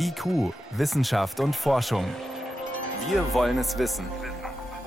IQ, Wissenschaft und Forschung. Wir wollen es wissen.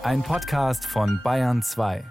Ein Podcast von Bayern 2.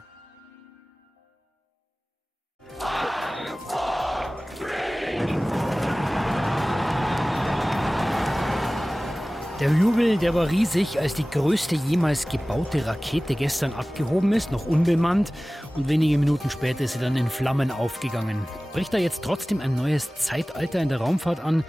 Der Jubel, der war riesig, als die größte jemals gebaute Rakete gestern abgehoben ist, noch unbemannt. Und wenige Minuten später ist sie dann in Flammen aufgegangen. Bricht da jetzt trotzdem ein neues Zeitalter in der Raumfahrt an?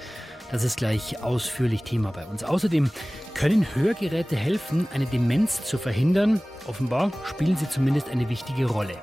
Das ist gleich ausführlich Thema bei uns. Außerdem können Hörgeräte helfen, eine Demenz zu verhindern. Offenbar spielen sie zumindest eine wichtige Rolle.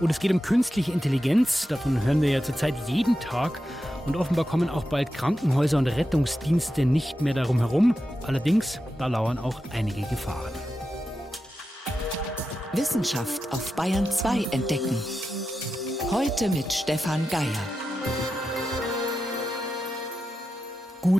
Und es geht um künstliche Intelligenz. Davon hören wir ja zurzeit jeden Tag. Und offenbar kommen auch bald Krankenhäuser und Rettungsdienste nicht mehr darum herum. Allerdings, da lauern auch einige Gefahren. Wissenschaft auf Bayern 2 entdecken. Heute mit Stefan Geier.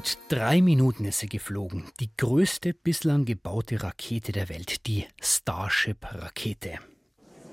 Gut drei Minuten ist sie geflogen. Die größte bislang gebaute Rakete der Welt, die Starship-Rakete.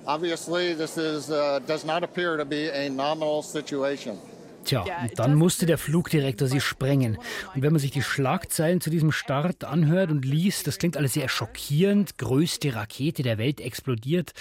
Obviously, this is, uh, does not appear to be a nominal situation. Tja, und dann musste der Flugdirektor sie sprengen. Und wenn man sich die Schlagzeilen zu diesem Start anhört und liest, das klingt alles sehr schockierend. Größte Rakete der Welt explodiert.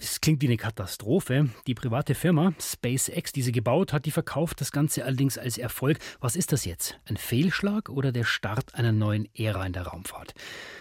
Das klingt wie eine Katastrophe. Die private Firma SpaceX, die sie gebaut hat, die verkauft das Ganze allerdings als Erfolg. Was ist das jetzt? Ein Fehlschlag oder der Start einer neuen Ära in der Raumfahrt?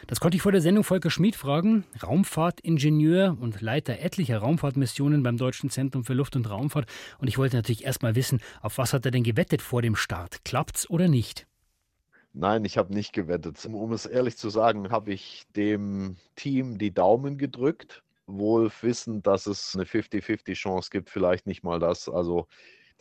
Das konnte ich vor der Sendung Volker Schmid fragen, Raumfahrtingenieur und Leiter etlicher Raumfahrtmissionen beim Deutschen Zentrum für Luft- und Raumfahrt. Und ich wollte natürlich erst mal wissen, auf was hat er denn gewettet vor dem Start? Klappt's oder nicht? Nein, ich habe nicht gewettet. Um es ehrlich zu sagen, habe ich dem Team die Daumen gedrückt, wohl wissend, dass es eine 50-50 Chance gibt, vielleicht nicht mal das. Also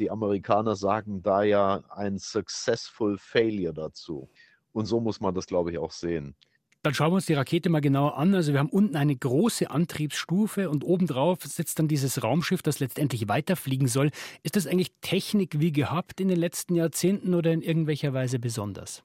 die Amerikaner sagen da ja ein successful failure dazu. Und so muss man das, glaube ich, auch sehen. Dann schauen wir uns die Rakete mal genauer an. Also wir haben unten eine große Antriebsstufe und obendrauf sitzt dann dieses Raumschiff, das letztendlich weiterfliegen soll. Ist das eigentlich Technik wie gehabt in den letzten Jahrzehnten oder in irgendwelcher Weise besonders?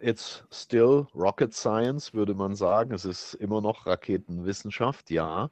It's still rocket science, würde man sagen. Es ist immer noch Raketenwissenschaft, ja.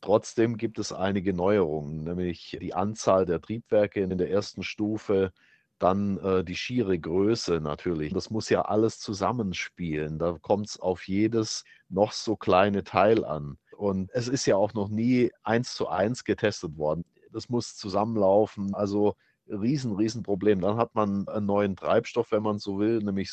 Trotzdem gibt es einige Neuerungen, nämlich die Anzahl der Triebwerke in der ersten Stufe dann äh, die schiere Größe natürlich. Das muss ja alles zusammenspielen. Da kommt es auf jedes noch so kleine Teil an. Und es ist ja auch noch nie eins zu eins getestet worden. Das muss zusammenlaufen. Also riesen, riesen Problem. Dann hat man einen neuen Treibstoff, wenn man so will, nämlich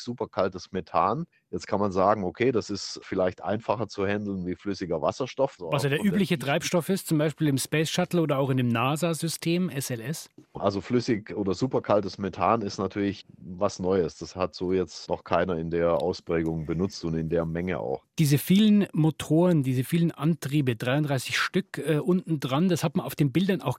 superkaltes Methan. Jetzt kann man sagen, okay, das ist vielleicht einfacher zu handeln wie flüssiger Wasserstoff. Was ja der übliche der Treibstoff ist, zum Beispiel im Space Shuttle oder auch in dem NASA-System SLS? Also flüssig oder superkaltes Methan ist natürlich was Neues. Das hat so jetzt noch keiner in der Ausprägung benutzt und in der Menge auch. Diese vielen Motoren, diese vielen Antriebe, 33 Stück äh, unten dran, das hat man auf den Bildern auch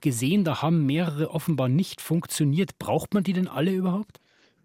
gesehen. Da haben mehrere offenbar nicht funktioniert. Braucht man die denn alle überhaupt?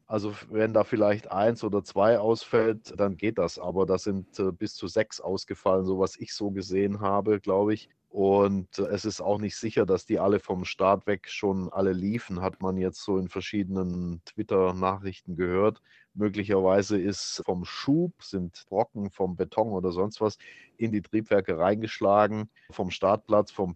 Also wenn da vielleicht eins oder zwei ausfällt, dann geht das. Aber da sind äh, bis zu sechs ausgefallen, so was ich so gesehen habe, glaube ich. Und äh, es ist auch nicht sicher, dass die alle vom Start weg schon alle liefen, hat man jetzt so in verschiedenen Twitter-Nachrichten gehört. Möglicherweise ist vom Schub, sind Brocken vom Beton oder sonst was in die Triebwerke reingeschlagen, vom Startplatz, vom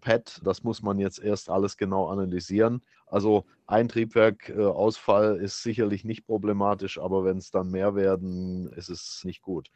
Pad. Das muss man jetzt erst alles genau analysieren. Also ein Triebwerkausfall äh, ist sicherlich nicht problematisch, aber wenn es dann mehr werden, ist es nicht gut.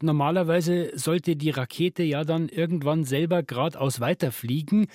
Normalerweise sollte die Rakete ja dann irgendwann selber geradeaus weiterfliegen.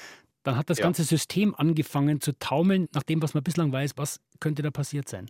Dann hat das ja. ganze System angefangen zu taumeln. Nach dem, was man bislang weiß, was könnte da passiert sein?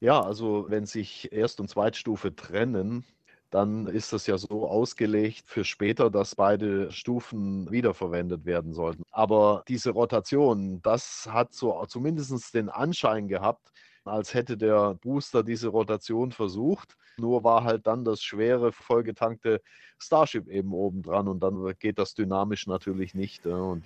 Ja, also wenn sich Erst- und Zweitstufe trennen, dann ist das ja so ausgelegt für später, dass beide Stufen wiederverwendet werden sollten. Aber diese Rotation, das hat so zumindest den Anschein gehabt, als hätte der Booster diese Rotation versucht. Nur war halt dann das schwere, vollgetankte Starship eben oben dran und dann geht das dynamisch natürlich nicht. Und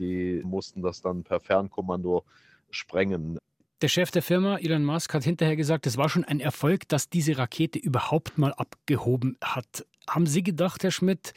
die mussten das dann per Fernkommando sprengen. Der Chef der Firma, Elon Musk, hat hinterher gesagt, es war schon ein Erfolg, dass diese Rakete überhaupt mal abgehoben hat. Haben Sie gedacht, Herr Schmidt,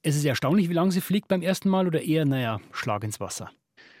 es ist erstaunlich, wie lange sie fliegt beim ersten Mal oder eher, naja, Schlag ins Wasser?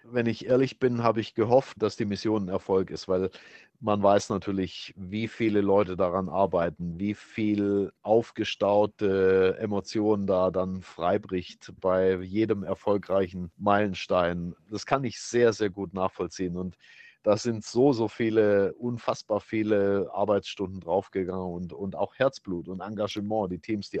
Wenn ich ehrlich bin, habe ich gehofft, dass die Mission ein Erfolg ist, weil man weiß natürlich, wie viele Leute daran arbeiten, wie viel aufgestaute Emotionen da dann freibricht bei jedem erfolgreichen Meilenstein. Das kann ich sehr, sehr gut nachvollziehen. Und da sind so, so viele, unfassbar viele Arbeitsstunden draufgegangen und, und auch Herzblut und Engagement. Die Teams, die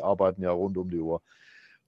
arbeiten ja rund um die Uhr.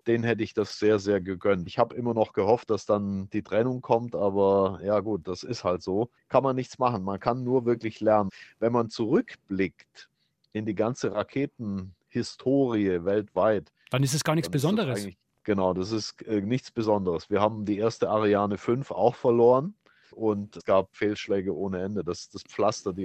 Den hätte ich das sehr, sehr gegönnt. Ich habe immer noch gehofft, dass dann die Trennung kommt, aber ja gut, das ist halt so. Kann man nichts machen. Man kann nur wirklich lernen. Wenn man zurückblickt in die ganze Raketenhistorie weltweit, dann ist es gar nichts Besonderes. Genau, das ist äh, nichts Besonderes. Wir haben die erste Ariane 5 auch verloren und es gab Fehlschläge ohne Ende. Das, das Pflaster, die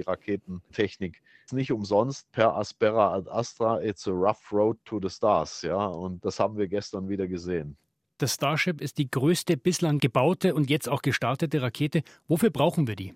Raketentechnik. Nicht umsonst per Aspera ad Astra, it's a rough road to the stars. Ja, und das haben wir gestern wieder gesehen. Das Starship ist die größte bislang gebaute und jetzt auch gestartete Rakete. Wofür brauchen wir die?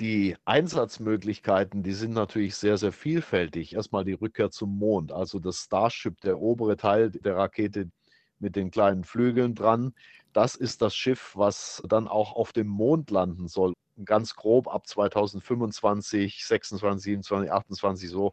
Die Einsatzmöglichkeiten, die sind natürlich sehr, sehr vielfältig. Erstmal die Rückkehr zum Mond, also das Starship, der obere Teil der Rakete mit den kleinen Flügeln dran, das ist das Schiff, was dann auch auf dem Mond landen soll. Ganz grob ab 2025, 26, 27, 28 so.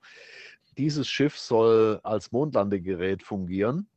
Dieses Schiff soll als Mondlandegerät fungieren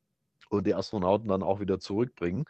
und die Astronauten dann auch wieder zurückbringen.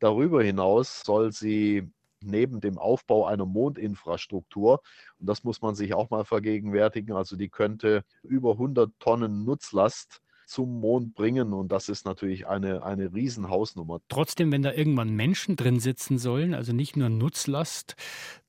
Darüber hinaus soll sie neben dem Aufbau einer Mondinfrastruktur, und das muss man sich auch mal vergegenwärtigen, also die könnte über 100 Tonnen Nutzlast zum Mond bringen. Und das ist natürlich eine, eine Riesenhausnummer. Trotzdem, wenn da irgendwann Menschen drin sitzen sollen, also nicht nur Nutzlast,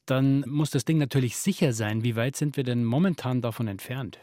dann muss das Ding natürlich sicher sein. Wie weit sind wir denn momentan davon entfernt?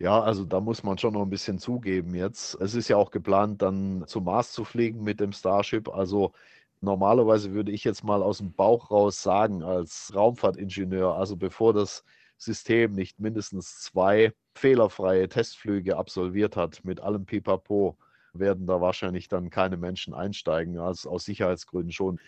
Ja, also da muss man schon noch ein bisschen zugeben jetzt. Es ist ja auch geplant, dann zum Mars zu fliegen mit dem Starship. Also normalerweise würde ich jetzt mal aus dem Bauch raus sagen, als Raumfahrtingenieur, also bevor das System nicht mindestens zwei fehlerfreie Testflüge absolviert hat mit allem Pipapo, werden da wahrscheinlich dann keine Menschen einsteigen, also aus Sicherheitsgründen schon.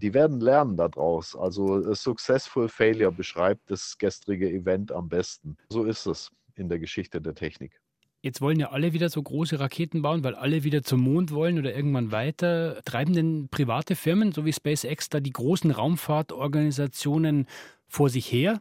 Die werden lernen daraus. Also Successful Failure beschreibt das gestrige Event am besten. So ist es in der Geschichte der Technik. Jetzt wollen ja alle wieder so große Raketen bauen, weil alle wieder zum Mond wollen oder irgendwann weiter. Treiben denn private Firmen, so wie SpaceX, da die großen Raumfahrtorganisationen vor sich her?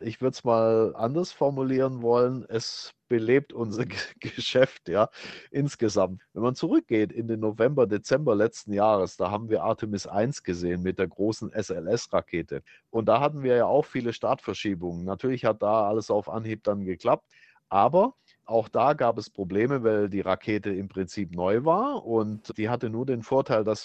Ich würde es mal anders formulieren wollen, es belebt unser Geschäft, ja, insgesamt. Wenn man zurückgeht in den November, Dezember letzten Jahres, da haben wir Artemis 1 gesehen mit der großen SLS-Rakete. Und da hatten wir ja auch viele Startverschiebungen. Natürlich hat da alles auf Anhieb dann geklappt, aber auch da gab es Probleme, weil die Rakete im Prinzip neu war und die hatte nur den Vorteil, dass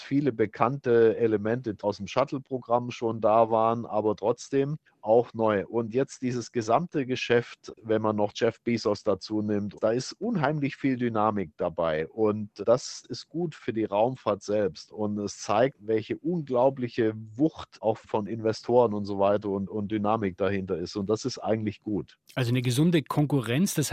viele bekannte Elemente aus dem Shuttle-Programm schon da waren, aber trotzdem auch neu. Und jetzt dieses gesamte Geschäft, wenn man noch Jeff Bezos dazu nimmt, da ist unheimlich viel Dynamik dabei. Und das ist gut für die Raumfahrt selbst. Und es zeigt, welche unglaubliche Wucht auch von Investoren und so weiter und, und Dynamik dahinter ist. Und das ist eigentlich gut. Also eine gesunde Konkurrenz. Das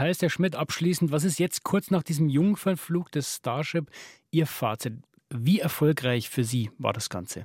heißt, Herr Schmidt, abschließend, was ist jetzt kurz nach diesem Jungfernflug des Starship Ihr Fazit? Wie erfolgreich für Sie war das Ganze?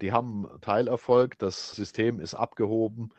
Die haben Teilerfolg, das System ist abgehoben,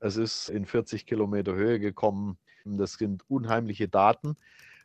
es ist in 40 Kilometer Höhe gekommen. Das sind unheimliche Daten.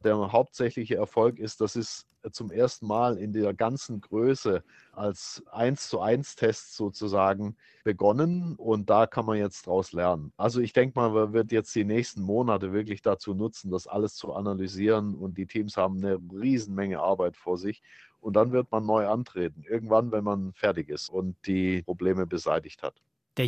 Der hauptsächliche Erfolg ist, das ist zum ersten Mal in der ganzen Größe als 1 zu 1 Test sozusagen begonnen und da kann man jetzt daraus lernen. Also ich denke mal, man wird jetzt die nächsten Monate wirklich dazu nutzen, das alles zu analysieren und die Teams haben eine Riesenmenge Arbeit vor sich und dann wird man neu antreten, irgendwann, wenn man fertig ist und die Probleme beseitigt hat. Der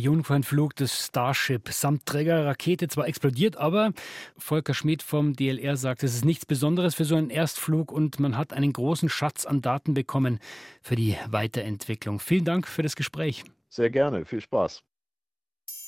Jungfernflug des Starship samt Trägerrakete zwar explodiert, aber Volker Schmidt vom DLR sagt, es ist nichts Besonderes für so einen Erstflug und man hat einen großen Schatz an Daten bekommen für die Weiterentwicklung. Vielen Dank für das Gespräch. Sehr gerne, viel Spaß.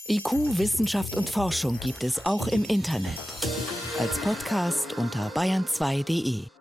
IQ, Wissenschaft und Forschung gibt es auch im Internet. Als Podcast unter bayern2.de.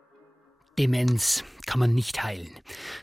Demenz kann man nicht heilen.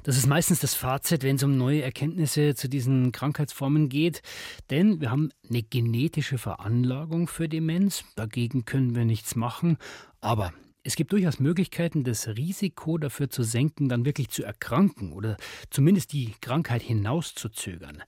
Das ist meistens das Fazit, wenn es um neue Erkenntnisse zu diesen Krankheitsformen geht. Denn wir haben eine genetische Veranlagung für Demenz. Dagegen können wir nichts machen. Aber es gibt durchaus Möglichkeiten, das Risiko dafür zu senken, dann wirklich zu erkranken oder zumindest die Krankheit hinauszuzögern.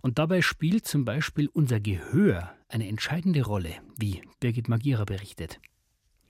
Und dabei spielt zum Beispiel unser Gehör eine entscheidende Rolle, wie Birgit Magira berichtet.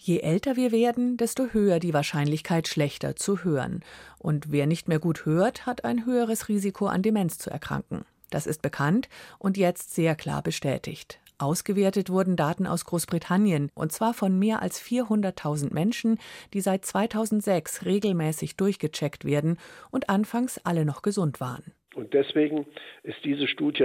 Je älter wir werden, desto höher die Wahrscheinlichkeit, schlechter zu hören. Und wer nicht mehr gut hört, hat ein höheres Risiko, an Demenz zu erkranken. Das ist bekannt und jetzt sehr klar bestätigt. Ausgewertet wurden Daten aus Großbritannien, und zwar von mehr als 400.000 Menschen, die seit 2006 regelmäßig durchgecheckt werden und anfangs alle noch gesund waren. Und deswegen ist diese Studie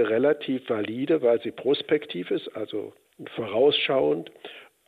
relativ valide, weil sie prospektiv ist, also vorausschauend,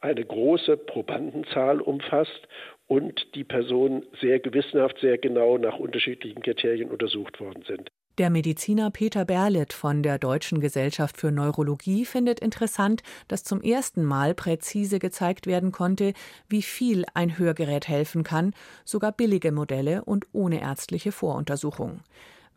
eine große Probandenzahl umfasst und die Personen sehr gewissenhaft, sehr genau nach unterschiedlichen Kriterien untersucht worden sind. Der Mediziner Peter Berlet von der Deutschen Gesellschaft für Neurologie findet interessant, dass zum ersten Mal präzise gezeigt werden konnte, wie viel ein Hörgerät helfen kann, sogar billige Modelle und ohne ärztliche Voruntersuchung.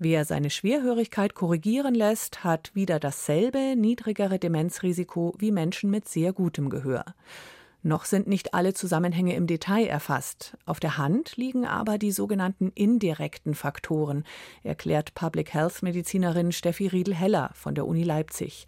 Wer seine Schwerhörigkeit korrigieren lässt, hat wieder dasselbe niedrigere Demenzrisiko wie Menschen mit sehr gutem Gehör. Noch sind nicht alle Zusammenhänge im Detail erfasst. Auf der Hand liegen aber die sogenannten indirekten Faktoren, erklärt Public Health Medizinerin Steffi Riedel-Heller von der Uni Leipzig.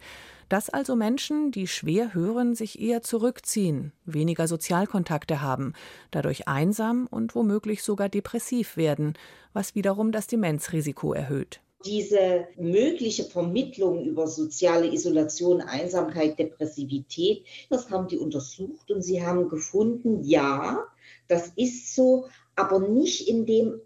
Dass also Menschen, die schwer hören, sich eher zurückziehen, weniger Sozialkontakte haben, dadurch einsam und womöglich sogar depressiv werden, was wiederum das Demenzrisiko erhöht diese mögliche Vermittlung über soziale Isolation, Einsamkeit, Depressivität, das haben die untersucht und sie haben gefunden, ja, das ist so, aber nicht in dem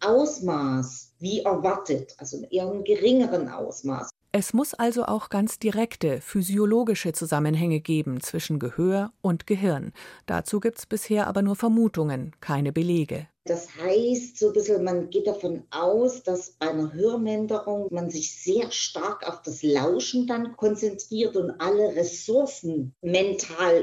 Ausmaß wie erwartet, also in eher einem geringeren Ausmaß. Es muss also auch ganz direkte physiologische Zusammenhänge geben zwischen Gehör und Gehirn. Dazu gibt es bisher aber nur Vermutungen, keine Belege. Das heißt, so ein bisschen, man geht davon aus, dass bei einer Hörminderung man sich sehr stark auf das Lauschen dann konzentriert und alle Ressourcen mental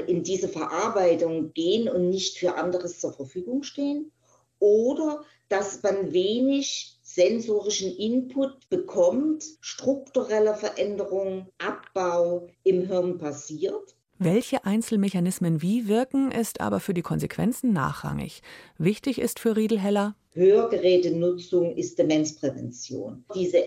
in diese Verarbeitung gehen und nicht für anderes zur Verfügung stehen. Oder dass man wenig sensorischen Input bekommt, strukturelle Veränderung, Abbau im Hirn passiert. Welche Einzelmechanismen wie wirken, ist aber für die Konsequenzen nachrangig. Wichtig ist für Riedelheller, Hörgerätenutzung ist Demenzprävention. Diese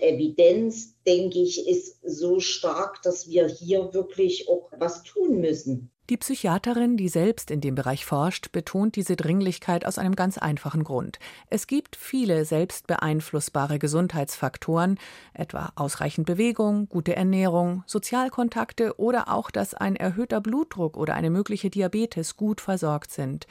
Evidenz, denke ich, ist so stark, dass wir hier wirklich auch was tun müssen. Die Psychiaterin, die selbst in dem Bereich forscht, betont diese Dringlichkeit aus einem ganz einfachen Grund. Es gibt viele selbst beeinflussbare Gesundheitsfaktoren, etwa ausreichend Bewegung, gute Ernährung, Sozialkontakte oder auch, dass ein erhöhter Blutdruck oder eine mögliche Diabetes gut versorgt sind.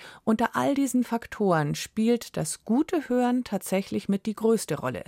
Unter all diesen Faktoren spielt das gute Hören tatsächlich mit die größte Rolle.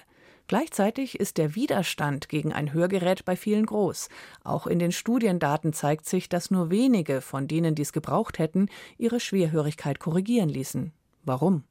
Gleichzeitig ist der Widerstand gegen ein Hörgerät bei vielen groß. Auch in den Studiendaten zeigt sich, dass nur wenige von denen, die es gebraucht hätten, ihre Schwerhörigkeit korrigieren ließen. Warum?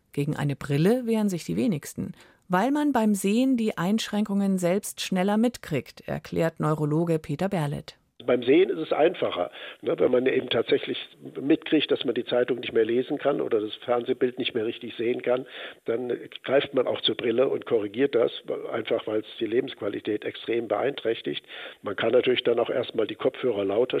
Gegen eine Brille wehren sich die wenigsten. Weil man beim Sehen die Einschränkungen selbst schneller mitkriegt, erklärt Neurologe Peter Berlet. Beim Sehen ist es einfacher, ne, wenn man eben tatsächlich mitkriegt, dass man die Zeitung nicht mehr lesen kann oder das Fernsehbild nicht mehr richtig sehen kann, dann greift man auch zur Brille und korrigiert das, einfach weil es die Lebensqualität extrem beeinträchtigt. Man kann natürlich dann auch erstmal die Kopfhörer lauter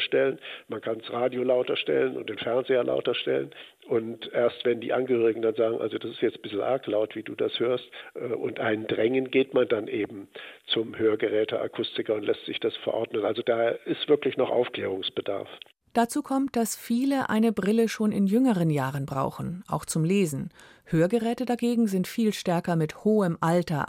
stellen, man kann das Radio lauter stellen und den Fernseher lauter stellen. Und erst wenn die Angehörigen dann sagen, also das ist jetzt ein bisschen arg laut, wie du das hörst, äh, und einen drängen, geht man dann eben zum Hörgeräteakustiker und lässt sich das verordnen. Also da ist wirklich noch Aufklärungsbedarf. Dazu kommt, dass viele eine Brille schon in jüngeren Jahren brauchen, auch zum Lesen. Hörgeräte dagegen sind viel stärker mit hohem Alter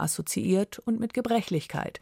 assoziiert und mit Gebrechlichkeit.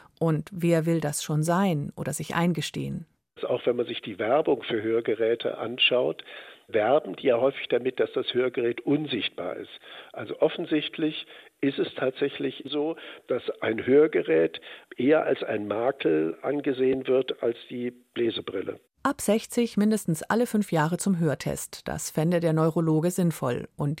Und wer will das schon sein oder sich eingestehen? Auch wenn man sich die Werbung für Hörgeräte anschaut, werben die ja häufig damit, dass das Hörgerät unsichtbar ist. Also offensichtlich ist es tatsächlich so, dass ein Hörgerät eher als ein Makel angesehen wird als die Bläsebrille. Ab 60 mindestens alle fünf Jahre zum Hörtest. Das fände der Neurologe sinnvoll. Und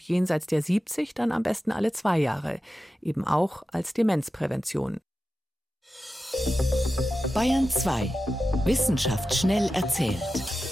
jenseits der 70 dann am besten alle zwei Jahre. Eben auch als Demenzprävention. Bayern 2. Wissenschaft schnell erzählt.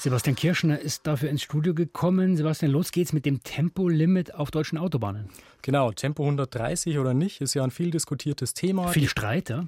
Sebastian Kirschner ist dafür ins Studio gekommen. Sebastian, los geht's mit dem Tempolimit auf deutschen Autobahnen. Genau, Tempo 130 oder nicht, ist ja ein viel diskutiertes Thema. Viel Streit, ja?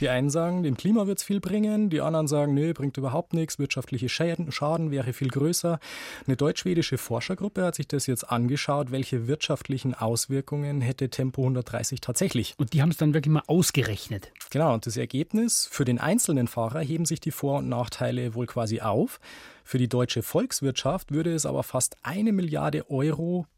Die einen sagen, dem Klima wird es viel bringen, die anderen sagen, nö, bringt überhaupt nichts, wirtschaftliche Schäden, Schaden wäre viel größer. Eine deutsch-schwedische Forschergruppe hat sich das jetzt angeschaut, welche wirtschaftlichen Auswirkungen hätte Tempo 130 tatsächlich. Und die haben es dann wirklich mal ausgerechnet. Genau, und das Ergebnis, für den einzelnen Fahrer heben sich die Vor- und Nachteile wohl quasi auf. Für die deutsche Volkswirtschaft würde es aber fast eine Milliarde Euro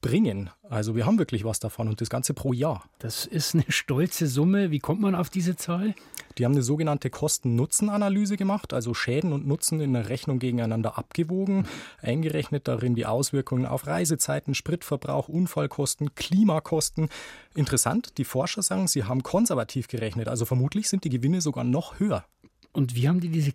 bringen. Also wir haben wirklich was davon und das Ganze pro Jahr. Das ist eine stolze Summe. Wie kommt man auf diese Zahl? Die haben eine sogenannte Kosten-Nutzen-Analyse gemacht, also Schäden und Nutzen in der Rechnung gegeneinander abgewogen, eingerechnet darin die Auswirkungen auf Reisezeiten, Spritverbrauch, Unfallkosten, Klimakosten. Interessant, die Forscher sagen, sie haben konservativ gerechnet, also vermutlich sind die Gewinne sogar noch höher. Und wie haben die diese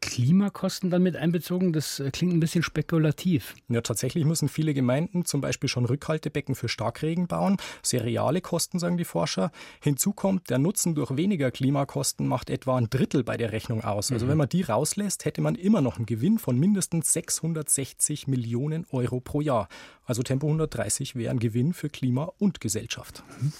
Klimakosten dann mit einbezogen? Das äh, klingt ein bisschen spekulativ. Ja, tatsächlich müssen viele Gemeinden zum Beispiel schon Rückhaltebecken für Starkregen bauen. Sehr reale Kosten, sagen die Forscher. Hinzu kommt, der Nutzen durch weniger Klimakosten macht etwa ein Drittel bei der Rechnung aus. Also mhm. wenn man die rauslässt, hätte man immer noch einen Gewinn von mindestens 660 Millionen Euro pro Jahr. Also Tempo 130 wäre ein Gewinn für Klima und Gesellschaft. Mhm.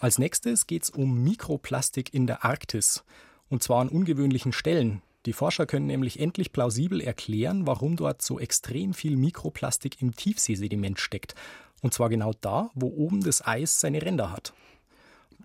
Als nächstes geht es um Mikroplastik in der Arktis und zwar an ungewöhnlichen Stellen. Die Forscher können nämlich endlich plausibel erklären, warum dort so extrem viel Mikroplastik im Tiefseesediment steckt. Und zwar genau da, wo oben das Eis seine Ränder hat.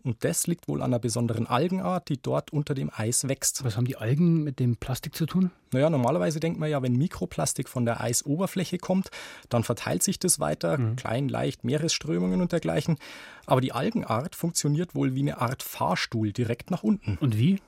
Und das liegt wohl an einer besonderen Algenart, die dort unter dem Eis wächst. Was haben die Algen mit dem Plastik zu tun? Naja, normalerweise denkt man ja, wenn Mikroplastik von der Eisoberfläche kommt, dann verteilt sich das weiter, mhm. klein, leicht, Meeresströmungen und dergleichen. Aber die Algenart funktioniert wohl wie eine Art Fahrstuhl direkt nach unten. Und wie?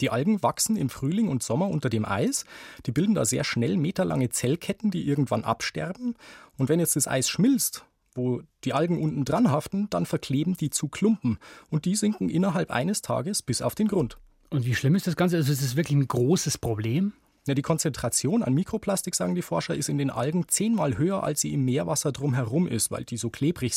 Die Algen wachsen im Frühling und Sommer unter dem Eis. Die bilden da sehr schnell meterlange Zellketten, die irgendwann absterben. Und wenn jetzt das Eis schmilzt, wo die Algen unten dran haften, dann verkleben die zu Klumpen. Und die sinken innerhalb eines Tages bis auf den Grund. Und wie schlimm ist das Ganze? Also ist das wirklich ein großes Problem? Ja, die Konzentration an Mikroplastik, sagen die Forscher, ist in den Algen zehnmal höher, als sie im Meerwasser drumherum ist, weil die so klebrig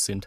sind.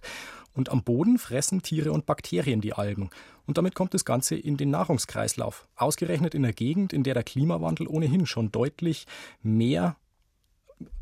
Und am Boden fressen Tiere und Bakterien die Algen. Und damit kommt das Ganze in den Nahrungskreislauf. Ausgerechnet in der Gegend, in der der Klimawandel ohnehin schon deutlich mehr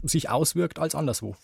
sich auswirkt als anderswo.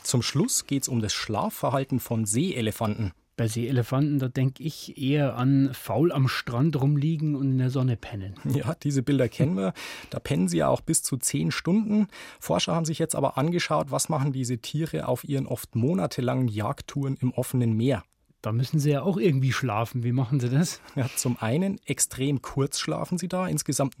Zum Schluss geht es um das Schlafverhalten von Seeelefanten. Bei Seeelefanten, da denke ich eher an faul am Strand rumliegen und in der Sonne pennen. Ja, diese Bilder kennen wir. Da pennen sie ja auch bis zu zehn Stunden. Forscher haben sich jetzt aber angeschaut, was machen diese Tiere auf ihren oft monatelangen Jagdtouren im offenen Meer. Da müssen Sie ja auch irgendwie schlafen. Wie machen Sie das? Ja, zum einen extrem kurz schlafen Sie da, insgesamt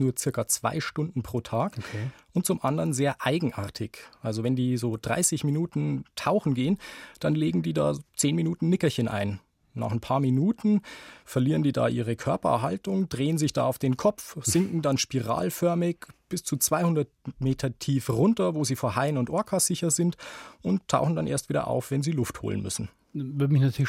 nur circa zwei Stunden pro Tag. Okay. Und zum anderen sehr eigenartig. Also wenn die so 30 Minuten tauchen gehen, dann legen die da 10 Minuten Nickerchen ein. Nach ein paar Minuten verlieren die da ihre Körperhaltung, drehen sich da auf den Kopf, sinken dann spiralförmig bis zu 200 Meter tief runter, wo sie vor Haien und Orcas sicher sind und tauchen dann erst wieder auf, wenn sie Luft holen müssen würde mich natürlich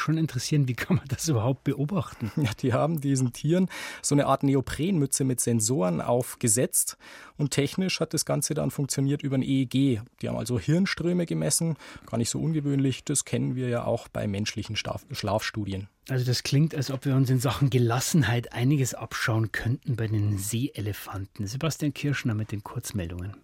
schon interessieren, wie kann man das überhaupt beobachten? Ja, die haben diesen Tieren so eine Art Neoprenmütze mit Sensoren aufgesetzt und technisch hat das Ganze dann funktioniert über ein EEG. Die haben also Hirnströme gemessen, gar nicht so ungewöhnlich, das kennen wir ja auch bei menschlichen Schlafstudien. Also das klingt, als ob wir uns in Sachen Gelassenheit einiges abschauen könnten bei den Seeelefanten. Sebastian Kirschner mit den Kurzmeldungen.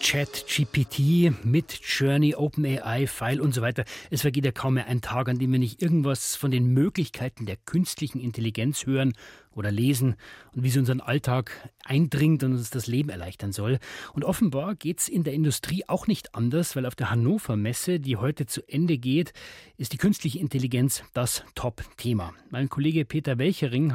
Chat, GPT, mit Journey, OpenAI, File und so weiter. Es vergeht ja kaum mehr ein Tag, an dem wir nicht irgendwas von den Möglichkeiten der künstlichen Intelligenz hören oder lesen und wie sie unseren Alltag eindringt und uns das Leben erleichtern soll. Und offenbar geht es in der Industrie auch nicht anders, weil auf der Hannover Messe, die heute zu Ende geht, ist die künstliche Intelligenz das Top-Thema. Mein Kollege Peter Welchering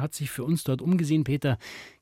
hat sich für uns dort umgesehen. Peter,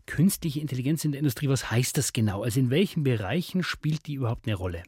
künstliche Intelligenz in der Industrie, was heißt das genau? Also in welchen Bereichen spielt die überhaupt eine Rolle?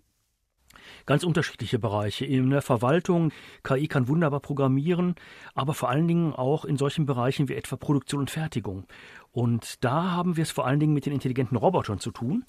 Ganz unterschiedliche Bereiche. In der Verwaltung, KI kann wunderbar programmieren, aber vor allen Dingen auch in solchen Bereichen wie etwa Produktion und Fertigung. Und da haben wir es vor allen Dingen mit den intelligenten Robotern zu tun.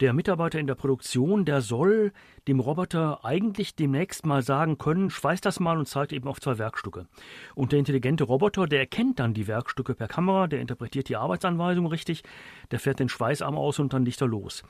Der Mitarbeiter in der Produktion, der soll dem Roboter eigentlich demnächst mal sagen können, schweiß das mal und zeigt eben auf zwei Werkstücke. Und der intelligente Roboter, der erkennt dann die Werkstücke per Kamera, der interpretiert die Arbeitsanweisung richtig, der fährt den Schweißarm aus und dann liegt er los.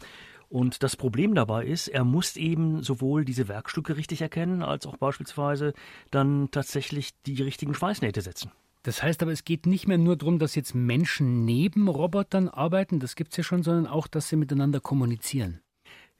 Und das Problem dabei ist, er muss eben sowohl diese Werkstücke richtig erkennen, als auch beispielsweise dann tatsächlich die richtigen Schweißnähte setzen. Das heißt aber, es geht nicht mehr nur darum, dass jetzt Menschen neben Robotern arbeiten, das gibt es ja schon, sondern auch, dass sie miteinander kommunizieren.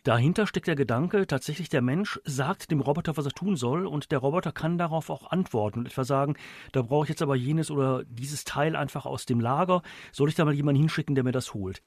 Dahinter steckt der Gedanke, tatsächlich der Mensch sagt dem Roboter, was er tun soll, und der Roboter kann darauf auch antworten und etwa sagen, da brauche ich jetzt aber jenes oder dieses Teil einfach aus dem Lager, soll ich da mal jemanden hinschicken, der mir das holt?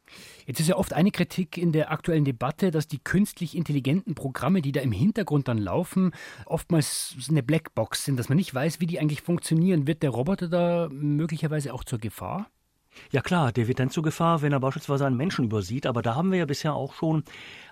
Jetzt ist ja oft eine Kritik in der aktuellen Debatte, dass die künstlich intelligenten Programme, die da im Hintergrund dann laufen, oftmals eine Blackbox sind, dass man nicht weiß, wie die eigentlich funktionieren. Wird der Roboter da möglicherweise auch zur Gefahr? Ja klar, der wird dann zur Gefahr, wenn er beispielsweise einen Menschen übersieht. Aber da haben wir ja bisher auch schon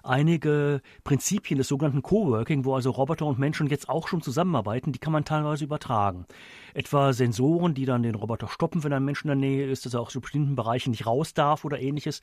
einige Prinzipien des sogenannten Coworking, wo also Roboter und Menschen jetzt auch schon zusammenarbeiten, die kann man teilweise übertragen. Etwa Sensoren, die dann den Roboter stoppen, wenn ein Mensch in der Nähe ist, dass er auch zu bestimmten Bereichen nicht raus darf oder ähnliches.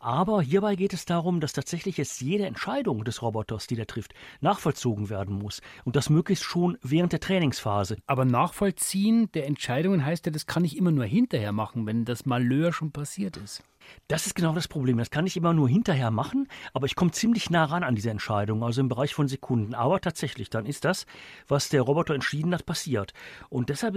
Aber hierbei geht es darum, dass tatsächlich jetzt jede Entscheidung des Roboters, die der trifft, nachvollzogen werden muss. Und das möglichst schon während der Trainingsphase. Aber nachvollziehen der Entscheidungen heißt ja, das kann ich immer nur hinterher machen, wenn das Malheur schon passiert ist. Das ist genau das Problem. Das kann ich immer nur hinterher machen, aber ich komme ziemlich nah ran an diese Entscheidung, also im Bereich von Sekunden. Aber tatsächlich, dann ist das, was der Roboter entschieden hat, passiert. Und deshalb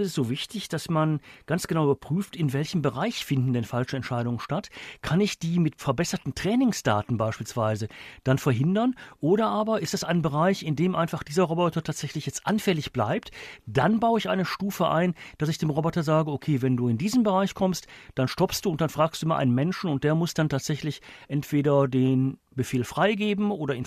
ist es so wichtig, dass man ganz genau überprüft, in welchem Bereich finden denn falsche Entscheidungen statt. Kann ich die mit verbesserten Trainingsdaten beispielsweise dann verhindern? Oder aber ist es ein Bereich, in dem einfach dieser Roboter tatsächlich jetzt anfällig bleibt? Dann baue ich eine Stufe ein, dass ich dem Roboter sage, okay, wenn du in diesen Bereich kommst, dann stoppst du und dann fragst du mal einen Menschen, Menschen und der muss dann tatsächlich entweder den Befehl freigeben oder ihn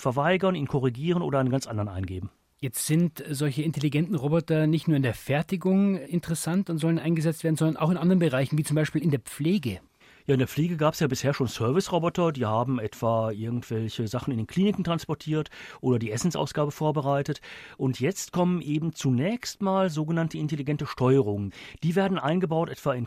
verweigern, ihn korrigieren oder einen ganz anderen eingeben. Jetzt sind solche intelligenten Roboter nicht nur in der Fertigung interessant und sollen eingesetzt werden, sondern auch in anderen Bereichen, wie zum Beispiel in der Pflege. Ja, in der Pflege gab es ja bisher schon Service-Roboter, die haben etwa irgendwelche Sachen in den Kliniken transportiert oder die Essensausgabe vorbereitet. Und jetzt kommen eben zunächst mal sogenannte intelligente Steuerungen. Die werden eingebaut etwa in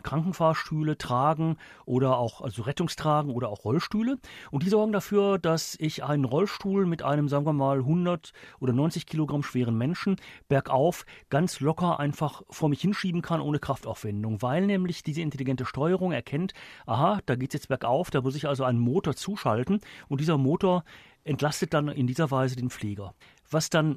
Krankenfahrstühle, Tragen oder auch also Rettungstragen oder auch Rollstühle. Und die sorgen dafür, dass ich einen Rollstuhl mit einem, sagen wir mal, 100 oder 90 Kilogramm schweren Menschen bergauf ganz locker einfach vor mich hinschieben kann ohne Kraftaufwendung, weil nämlich diese intelligente Steuerung erkennt, aha, da geht es jetzt bergauf, da muss ich also einen Motor zuschalten und dieser Motor entlastet dann in dieser Weise den Flieger. Was dann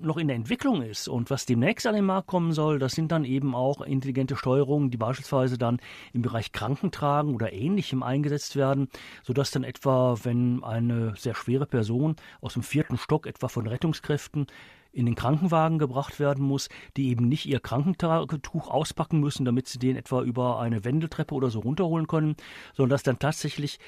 noch in der Entwicklung ist und was demnächst an den Markt kommen soll, das sind dann eben auch intelligente Steuerungen, die beispielsweise dann im Bereich Krankentragen oder ähnlichem eingesetzt werden, sodass dann etwa, wenn eine sehr schwere Person aus dem vierten Stock etwa von Rettungskräften in den Krankenwagen gebracht werden muss, die eben nicht ihr Krankentuch auspacken müssen, damit sie den etwa über eine Wendeltreppe oder so runterholen können, sondern dass dann tatsächlich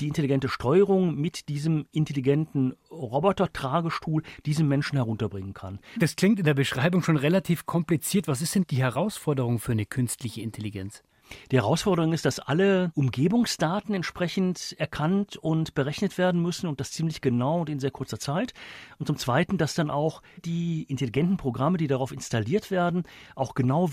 die intelligente Steuerung mit diesem intelligenten Roboter-Tragestuhl diesen Menschen herunterbringen kann. Das klingt in der Beschreibung schon relativ kompliziert. Was ist denn die Herausforderung für eine künstliche Intelligenz? Die Herausforderung ist, dass alle Umgebungsdaten entsprechend erkannt und berechnet werden müssen und das ziemlich genau und in sehr kurzer Zeit. Und zum Zweiten, dass dann auch die intelligenten Programme, die darauf installiert werden, auch genau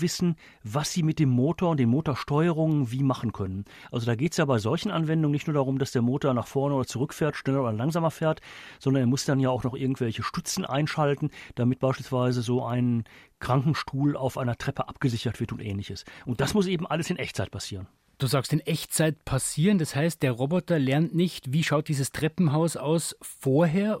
wissen, was sie mit dem Motor und den Motorsteuerungen wie machen können. Also da geht es ja bei solchen Anwendungen nicht nur darum, dass der Motor nach vorne oder zurück fährt, schneller oder langsamer fährt, sondern er muss dann ja auch noch irgendwelche Stützen einschalten, damit beispielsweise so ein Krankenstuhl auf einer Treppe abgesichert wird und ähnliches. Und das muss eben alles in Echtzeit passieren. Du sagst in Echtzeit passieren, das heißt, der Roboter lernt nicht, wie schaut dieses Treppenhaus aus vorher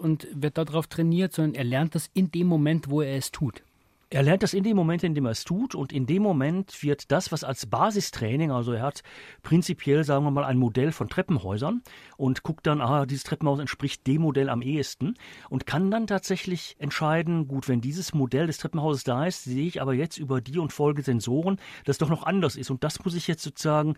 und wird darauf trainiert, sondern er lernt das in dem Moment, wo er es tut. Er lernt das in dem Moment, in dem er es tut und in dem Moment wird das, was als Basistraining, also er hat prinzipiell, sagen wir mal, ein Modell von Treppenhäusern und guckt dann, ah, dieses Treppenhaus entspricht dem Modell am ehesten und kann dann tatsächlich entscheiden, gut, wenn dieses Modell des Treppenhauses da ist, sehe ich aber jetzt über die und folgende Sensoren, dass doch noch anders ist und das muss ich jetzt sozusagen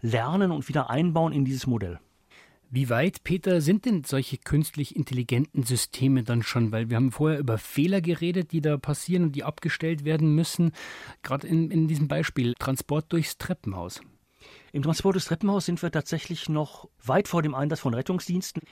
lernen und wieder einbauen in dieses Modell. Wie weit, Peter, sind denn solche künstlich intelligenten Systeme dann schon? Weil wir haben vorher über Fehler geredet, die da passieren und die abgestellt werden müssen. Gerade in, in diesem Beispiel Transport durchs Treppenhaus. Im Transport durchs Treppenhaus sind wir tatsächlich noch weit vor dem Einsatz von Rettungsdiensten.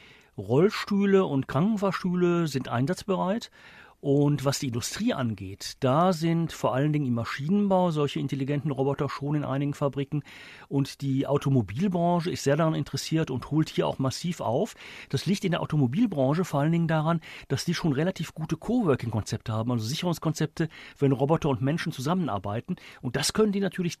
Rollstühle und Krankenfahrstühle sind einsatzbereit und was die Industrie angeht, da sind vor allen Dingen im Maschinenbau solche intelligenten Roboter schon in einigen Fabriken. Und die Automobilbranche ist sehr daran interessiert und holt hier auch massiv auf. Das liegt in der Automobilbranche vor allen Dingen daran, dass die schon relativ gute Coworking-Konzepte haben, also Sicherungskonzepte, wenn Roboter und Menschen zusammenarbeiten. Und das können die natürlich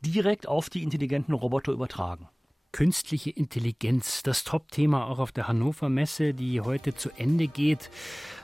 direkt auf die intelligenten Roboter übertragen. Künstliche Intelligenz, das Top-Thema auch auf der Hannover Messe, die heute zu Ende geht.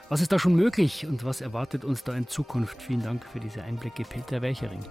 Was ist da schon möglich und was erwartet uns da in Zukunft? Vielen Dank für diese Einblicke, Peter Welchering.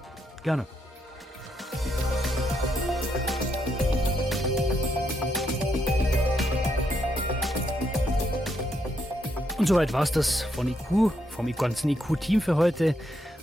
Gerne. Und soweit war es das von IQ, vom ganzen IQ-Team für heute.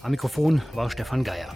Am Mikrofon war Stefan Geier.